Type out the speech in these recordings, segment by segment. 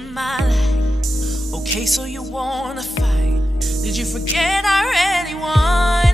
in my life. Okay, so you wanna fight? Did you forget I already won?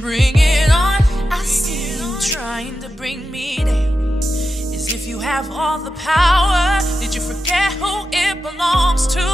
Bring it on. I see you trying to bring me down. As if you have all the power. Did you forget who it belongs to?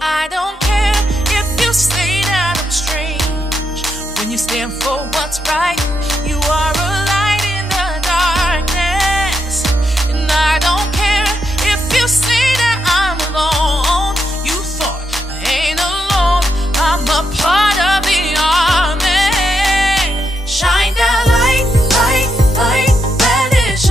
I don't care if you say that I'm strange. When you stand for what's right, you are.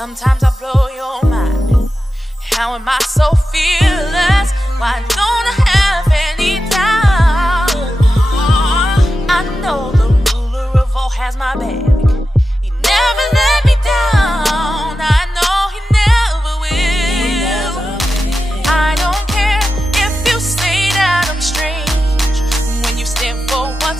Sometimes I blow your mind. How am I so fearless? Why don't I have any?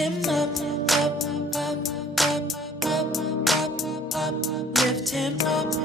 him up, up, up, up, up, up, up, lift him up.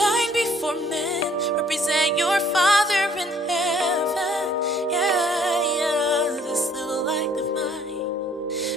shine before men, represent your Father in heaven. Yeah, yeah, this little light of mine,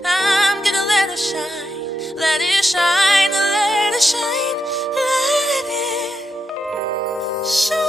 I'm gonna let it shine, let it shine, let it shine, let it shine.